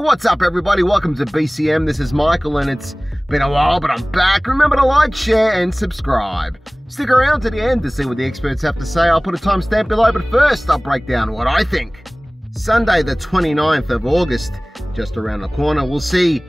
What's up, everybody? Welcome to BCM. This is Michael, and it's been a while, but I'm back. Remember to like, share, and subscribe. Stick around to the end to see what the experts have to say. I'll put a timestamp below, but first, I'll break down what I think. Sunday, the 29th of August, just around the corner, we'll see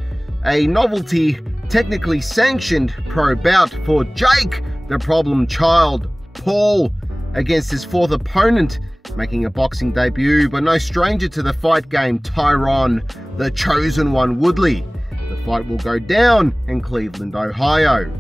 a novelty, technically sanctioned pro bout for Jake, the problem child, Paul, against his fourth opponent, making a boxing debut, but no stranger to the fight game, Tyron, the chosen one, Woodley. The fight will go down in Cleveland, Ohio.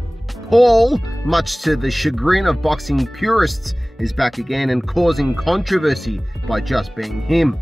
Paul, much to the chagrin of boxing purists, is back again and causing controversy by just being him.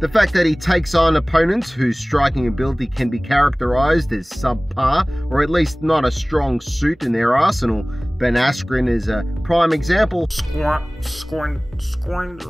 The fact that he takes on opponents whose striking ability can be characterized as subpar, or at least not a strong suit in their arsenal, Ben Askren is a prime example. Squat, squint, squint.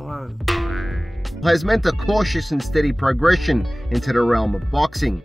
Has meant a cautious and steady progression into the realm of boxing.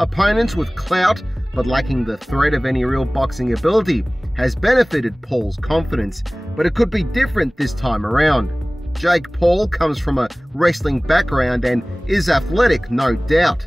Opponents with clout but lacking the threat of any real boxing ability has benefited Paul's confidence, but it could be different this time around. Jake Paul comes from a wrestling background and is athletic, no doubt.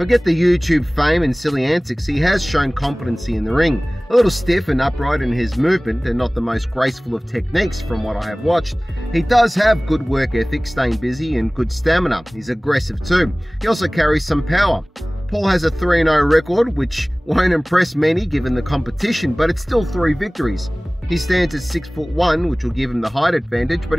Forget the YouTube fame and silly antics, he has shown competency in the ring. A little stiff and upright in his movement and not the most graceful of techniques from what I have watched. He does have good work ethic, staying busy, and good stamina. He's aggressive too. He also carries some power. Paul has a 3 0 record, which won't impress many given the competition, but it's still three victories. He stands at 6 foot 1, which will give him the height advantage, but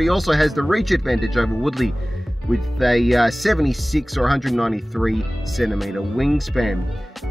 he also has the reach advantage over Woodley with a uh, 76 or 193 centimeter wingspan.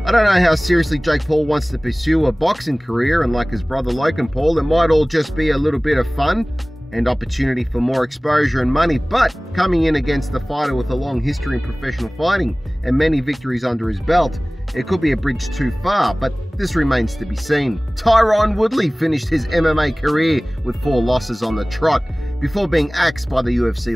I don't know how seriously Jake Paul wants to pursue a boxing career, and like his brother Logan Paul, it might all just be a little bit of fun and opportunity for more exposure and money, but coming in against the fighter with a long history in professional fighting and many victories under his belt, it could be a bridge too far, but this remains to be seen. Tyron Woodley finished his MMA career with four losses on the trot before being axed by the UFC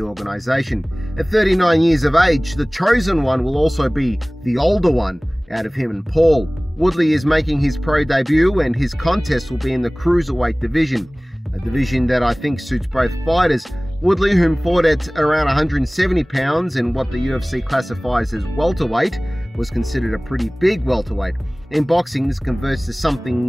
organization. At 39 years of age, the chosen one will also be the older one out of him and Paul. Woodley is making his pro debut and his contest will be in the cruiserweight division, a division that I think suits both fighters. Woodley, whom fought at around 170 pounds in what the UFC classifies as welterweight, was considered a pretty big welterweight. In boxing, this converts to something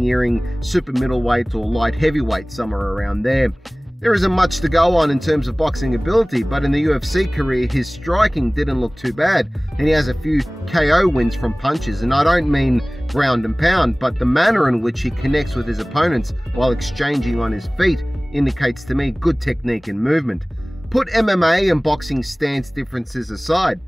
nearing super middleweight or light heavyweight, somewhere around there. There isn't much to go on in terms of boxing ability, but in the UFC career, his striking didn't look too bad, and he has a few KO wins from punches. And I don't mean ground and pound, but the manner in which he connects with his opponents while exchanging on his feet indicates to me good technique and movement. Put MMA and boxing stance differences aside,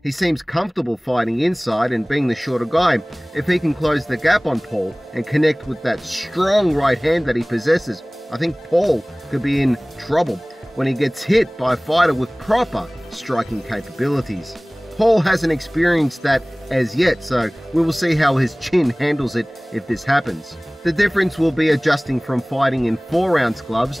he seems comfortable fighting inside and being the shorter guy. If he can close the gap on Paul and connect with that strong right hand that he possesses, I think Paul could be in trouble when he gets hit by a fighter with proper striking capabilities. Paul hasn't experienced that as yet, so we will see how his chin handles it if this happens. The difference will be adjusting from fighting in 4 ounce gloves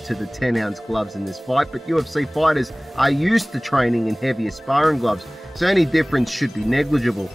to the 10 ounce gloves in this fight, but UFC fighters are used to training in heavier sparring gloves, so any difference should be negligible.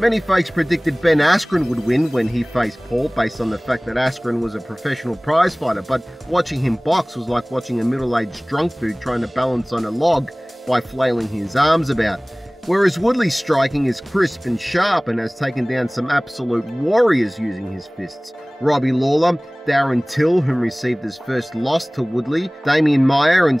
Many folks predicted Ben Askren would win when he faced Paul based on the fact that Askren was a professional prize fighter, but watching him box was like watching a middle aged drunk dude trying to balance on a log by flailing his arms about. Whereas Woodley's striking is crisp and sharp and has taken down some absolute warriors using his fists. Robbie Lawler, Darren Till, whom received his first loss to Woodley, Demian Maia, and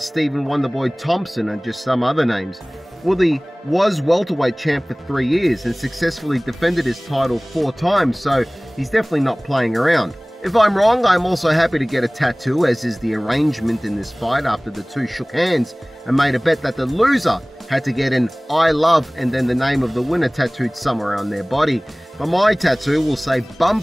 Stephen Wonderboy Thompson, are just some other names. Woodley was welterweight champ for three years and successfully defended his title four times, so he's definitely not playing around. If I'm wrong, I'm also happy to get a tattoo, as is the arrangement in this fight after the two shook hands and made a bet that the loser had to get an I love and then the name of the winner tattooed somewhere on their body. But my tattoo will say bum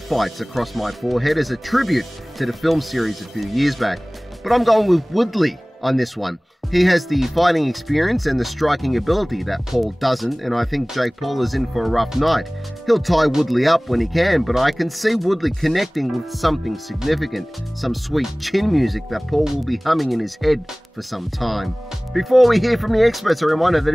fights across my forehead as a tribute to the film series a few years back. But I'm going with Woodley on this one. He has the fighting experience and the striking ability that Paul doesn't, and I think Jake Paul is in for a rough night. He'll tie Woodley up when he can, but I can see Woodley connecting with something significant, some sweet chin music that Paul will be humming in his head for some time. Before we hear from the experts, a reminder that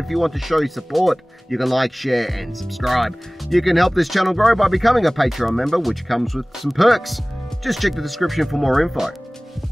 if you want to show your support, you can like, share, and subscribe. You can help this channel grow by becoming a Patreon member, which comes with some perks. Just check the description for more info.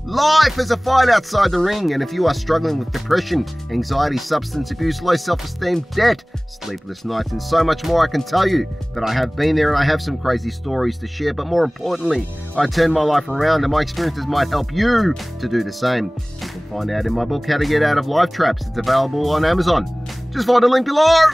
Life is a fight outside the ring, and if you are struggling with depression, anxiety, substance abuse, low self esteem, debt, sleepless nights, and so much more, I can tell you that I have been there and I have some crazy stories to share. But more importantly, I turned my life around, and my experiences might help you to do the same. You can find out in my book, How to Get Out of Life Traps. It's available on Amazon. Just find a link below.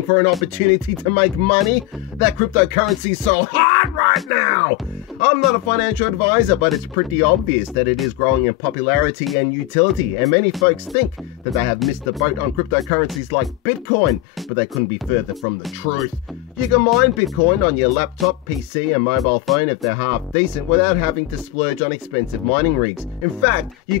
For an opportunity to make money? That cryptocurrency is so hot right now. I'm not a financial advisor, but it's pretty obvious that it is growing in popularity and utility, and many folks think that they have missed the boat on cryptocurrencies like Bitcoin, but they couldn't be further from the truth. You can mine Bitcoin on your laptop, PC, and mobile phone if they're half decent without having to splurge on expensive mining rigs. In fact, you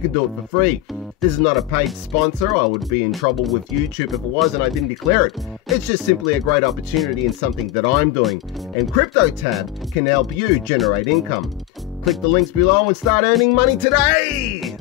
can do it for free. This is not a paid sponsor. I would be in trouble with YouTube if it was and I didn't declare it. It's just simply a great opportunity and something that I'm doing. And CryptoTab can help you generate income. Click the links below and start earning money today!